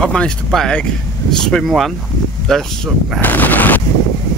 I've managed to bag swim one. So,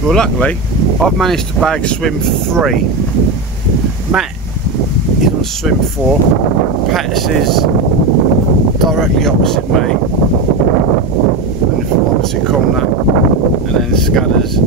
well, luckily, I've managed to bag swim three. Matt is on swim four. Pats is directly opposite me, in the opposite corner, and then Scudders up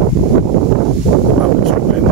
the top end,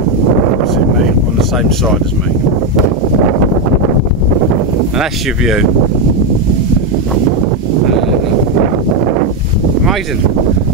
opposite me, on the same side as me. And that's your view. Amazing.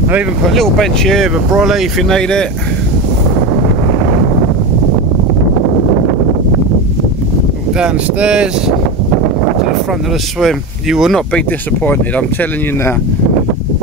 I even put a little bench here with a brolly if you need it. Downstairs to the front of the swim. You will not be disappointed, I'm telling you now.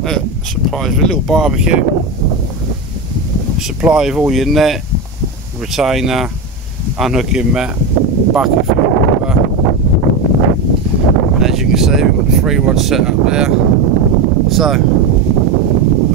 Uh, supplies with a little barbecue. Supply of all your net, retainer, unhooking mat, bucket as you can see, we've got the three rod set up there. So,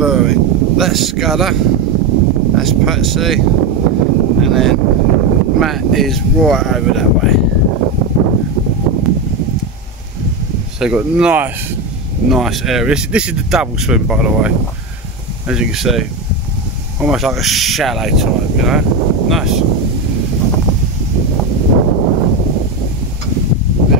That's Scudder, that's Patsy, and then Matt is right over that way. So got nice, nice area. This, is the double swim by the way, as you can see. Almost like a chalet type, you know? Nice.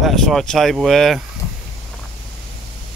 That side table there.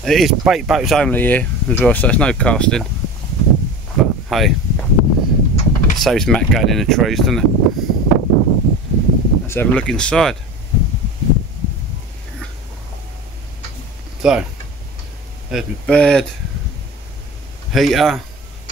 It is bait boats only here as well, so there's no casting. But hey, it saves Matt going in the trees, doesn't it? Let's have a look inside. So, there's my bed, heater,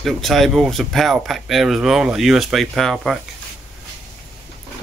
little table, there's a power pack there as well, like USB power pack.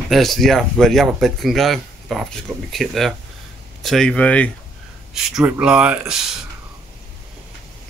There's the other, where the other bed can go, but I've just got my kit there. TV, strip lights.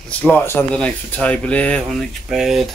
There's lights underneath the table here on each bed.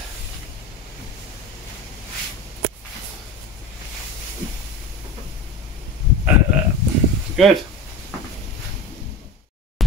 Good.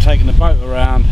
Taking the boat around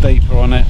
deeper on it.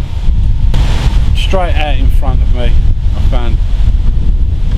Straight out in front of me I found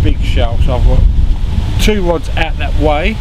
big shelf so I've got two rods out that way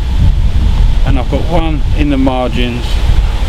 and I've got one in the margins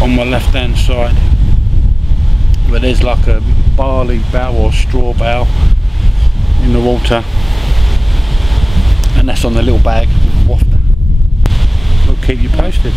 on my left hand side where there's like a barley bough or straw bough in the water and that's on the little bag wafter. We'll keep you posted.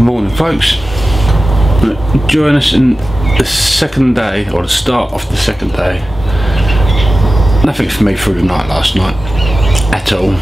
Morning folks. Join us in the second day or the start of the second day. Nothing for me through the night last night at all.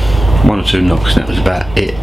One or two knocks and that was about it.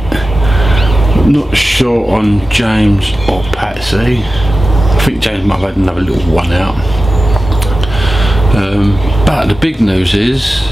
Not sure on James or Patsy. I think James might have had another little one out. Um, but the big news is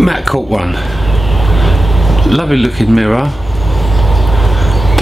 Matt caught one. Lovely looking mirror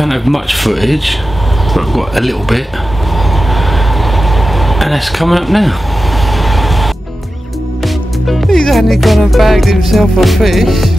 don't have much footage but I've got a little bit. And that's coming up now. He's only gone and bagged himself a fish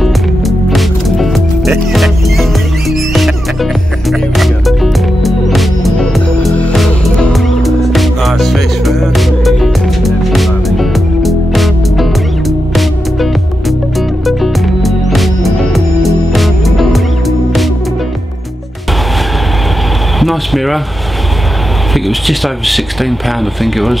mirror. I think it was just over 16 pound I think it was.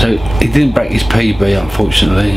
So he didn't break his PB unfortunately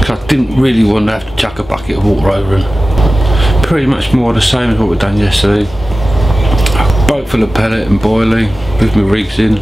because I didn't really want to have to chuck a bucket of water over him. Pretty much more the same as what we've done yesterday. Boat full of pellet and boiling with my rigs in.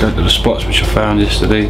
Go to the spots which I found yesterday.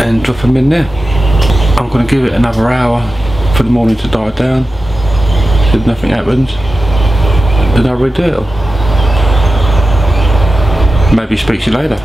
And drop them in there. I'm going to give it another hour for the morning to die down. If nothing happens I'll redo. Maybe speak to you later.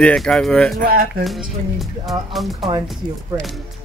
Yeah, go for This is what happens when you are unkind to your friends.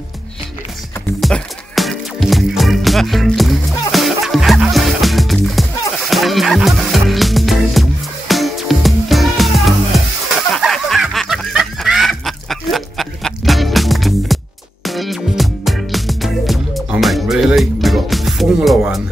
I oh, mean, really, we've got Formula One,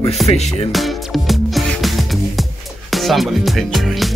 we're fishing. Somebody pinch me.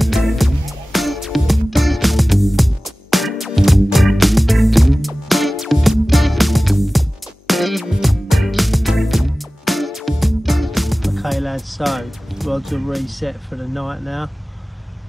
Reset for the night now.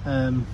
Um,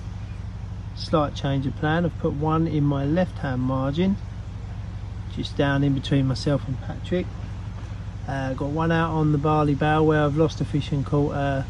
slight change of plan. I've put one in my left hand margin, just down in between myself and Patrick. Uh, got one out on the barley bow where I've lost a fish and caught a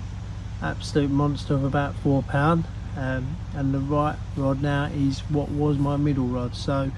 absolute monster of about four pound. Um, and the right rod now is what was my middle rod. So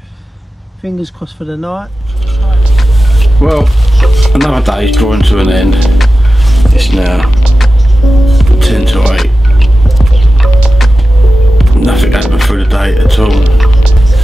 fingers crossed for the night. Well, another day's drawing to an end. It's now 10 to 8. Nothing happened through the day at all.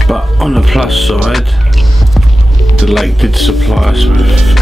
But on the plus side, the lake did supply us with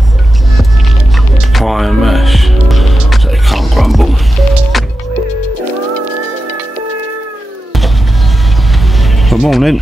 pie and mash, so they can't grumble. Good morning.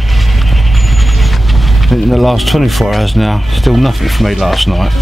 In the last 24 hours now, still nothing for me last night.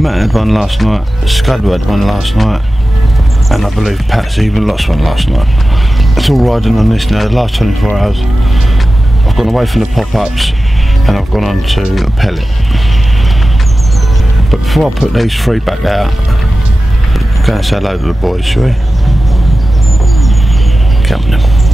Matt had one last night, Scud had one last night, and I believe Pat's even lost one last night. It's all riding on this now, the last 24 hours. I've gone away from the pop-ups and I've gone on to a pellet. But before I put these three back out, go and say hello to the boys, shall we? Come on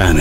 Alright,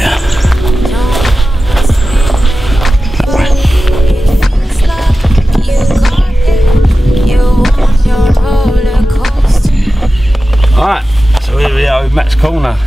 so here we are with Matt's corner.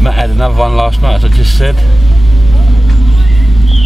Matt had another one last night, as I just said.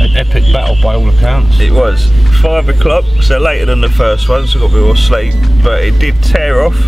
An epic battle by all accounts. It was five o'clock, so later than the first one, so got a bit more sleep. But it did tear off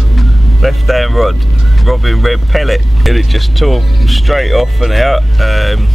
left hand rod, Robin Red pellet, and it just tore straight off and out. Um,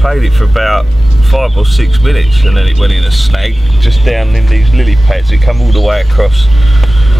played it for about five or six minutes, and then it went in a snag just down in these lily pads. It come all the way across.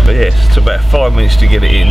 But yes, it took about five minutes to get it in.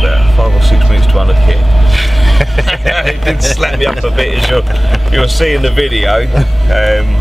About five or six minutes to unhook it. it did slap me up a bit as you're, you're seeing the video. Um,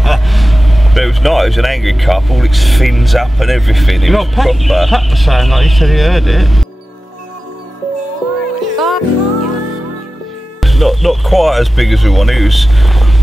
but it was nice, it was an angry cup, all its fins up and everything. It You was know, Pat, proper. Pat was saying like, he said he heard it. Not not quite as big as we wanted, it was,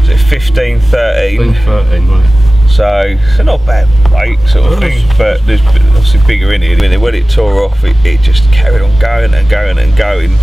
was it 15, 13. 13, right. So, so not bad weight sort of thing, but there's obviously bigger in it. I mean, when it tore off, it, it just carried on going and going and going.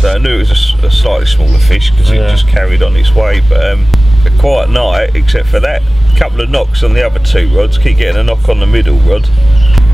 So I knew it was a slightly smaller fish because Yeah. it just carried on its way. But um, a quiet night, except for that couple of knocks on the other two rods. Keep getting a knock on the middle rod,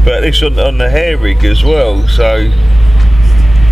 but this on, on the hair rig as well. So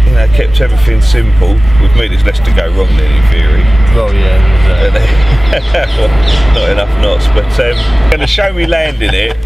you know, kept everything simple. With me, there's less to go wrong then in theory. Well, yeah. And then- not enough knots, but um, going to show me landing it,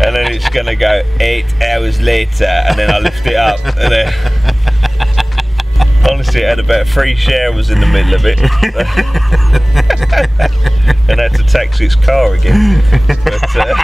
and then it's going to go eight hours later, and then I lift it up, and then honestly, it had about three showers in the middle of it, and had to taxi its car again. But, uh,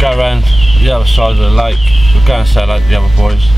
Go around the other side of the lake. We'll go and say hello to the other boys.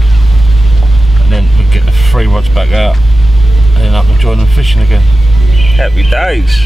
And then we'll get the three rods back out. And then I can join them fishing again. happy days.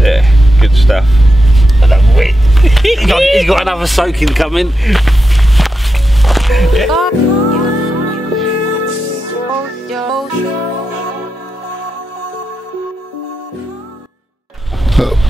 Yeah, good stuff. he's, got, he's got another soaking coming.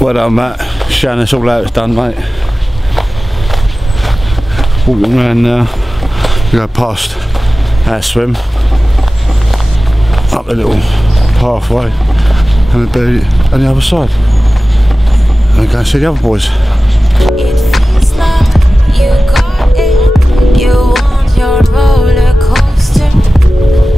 Well done, Matt. Showing us all how it's done, mate walk along and uh, go past our swim. Up the little pathway. And we'll be on the other side. And go and see the other boys.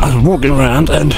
I was walking around and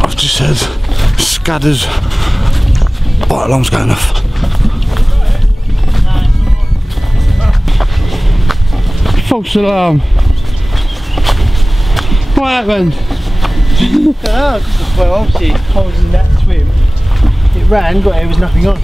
I've just heard Scudder's. bite alarms going off. False alarm. What happened? Oh, well, obviously, I was in that swim. It ran, got there was nothing on.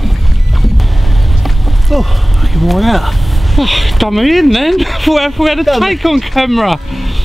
Oh, fucking worn out. Done me in then. Thought I had a Done. take on camera.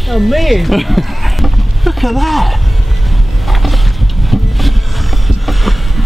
Oh man! Look at that!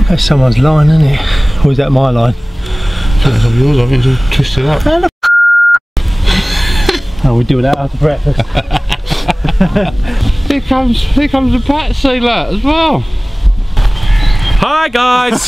That's someone's line, isn't it? Or is that my line? yours, I think it's twisted up. Oh, we do that after breakfast. Here comes, here comes the Patsy lot as well. Hi guys!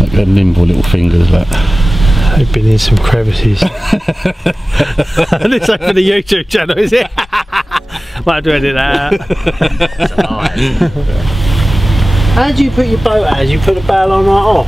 Like their nimble little fingers, that. I've been in some crevices. this ain't for the YouTube channel, is it? Might have to edit that out. How do you put your boat out? Do you put the bail on right off?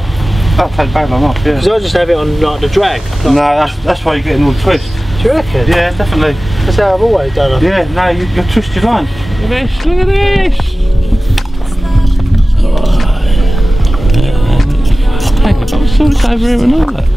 I'll take back on off, yeah. Because I just have it on like the drag. No, that's, that's why you're getting all twist. Do you reckon? Yeah, definitely. That's how I've always done it. Yeah, no, you, you twist your line. Look at this, look at this. Hang on, I saw this over here and all that.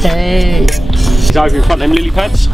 He's over in front of them lily pads.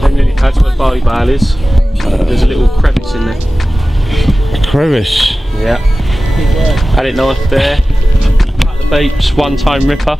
Them lily pads where barley bale is. There's a little crevice in there. Crevice. Yeah. Had it nice there. Cut the beeps, one time ripper.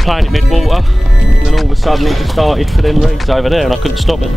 Playing it mid water. And then all of a sudden it just started for them reeds over there and I couldn't stop it.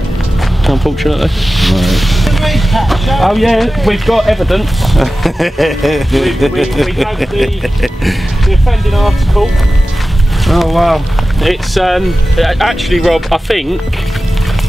Unfortunately. Oh yeah, we've got evidence. we, we, we have the, the offending article. Oh wow. It's um actually Rob, I think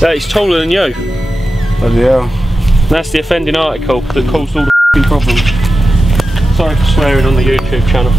that it's taller than you. Bloody hell. That's the offending article that caused all the f***ing problems. Sorry for swearing on the YouTube channel.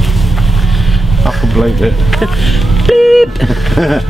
I can believe it.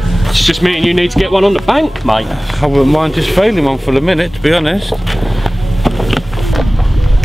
It's just me and you need to get one on the bank, mate. I wouldn't mind just failing one for a minute, to be honest.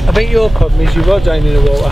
I think your problem is your rods ain't in the water.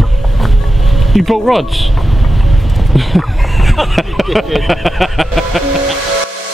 You brought rods?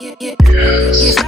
You,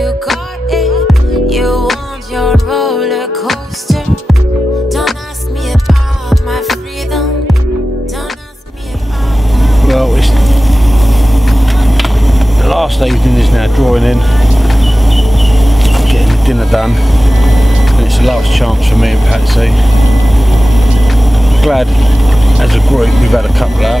we've had a couple out.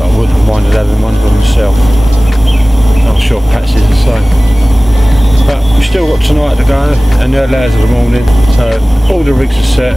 But I wouldn't minded having one for myself. I'm sure Patsy's the same. But we've still got tonight to go and the early hours of the morning. So all the rigs are set.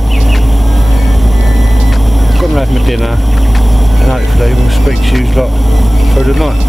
Gonna have my dinner and hopefully we'll speak to you lot through the night.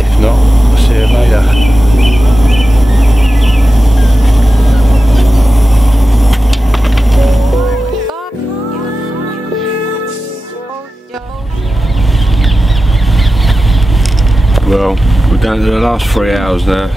If not, I'll see you later. Well, we're down to the last three hours now.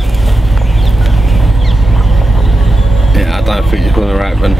Yeah, I don't think it's going to happen.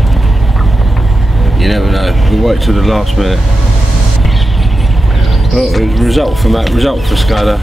You never know. We'll wait till the last minute. Well, it was a result from that, result for Scudder.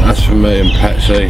That's for me and Patsy.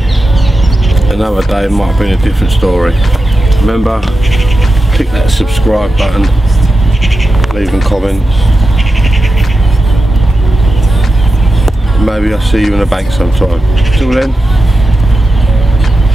Another day might have been a different story. Remember, click that subscribe button, leave leaving comments. Maybe I'll see you in the bank sometime. Till then,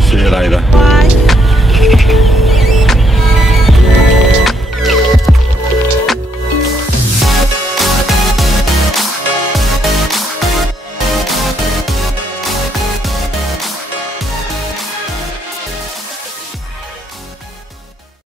see you later. Why?